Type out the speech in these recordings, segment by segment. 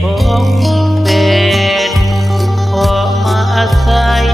ของเป็นขอมาอาศัย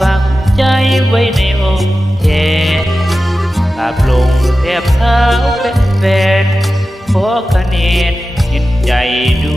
ฝังใจไว้ในองค์แทนกราบลงแทบเท้าเป็นแฟนขอคะแนนยิตใจดู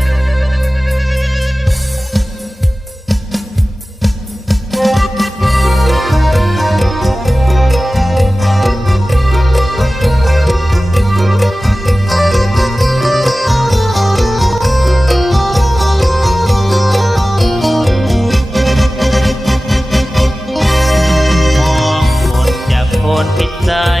ดพิสัย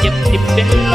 เจ็บดิบเป็นโล